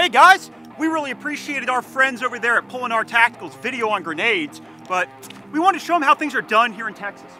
Hey guys, we really appreciated our friends over there at Polenar Tactical's video on grenades, but we wanted to show them how things are done here in Texas.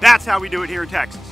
That's how we do it here in Texas.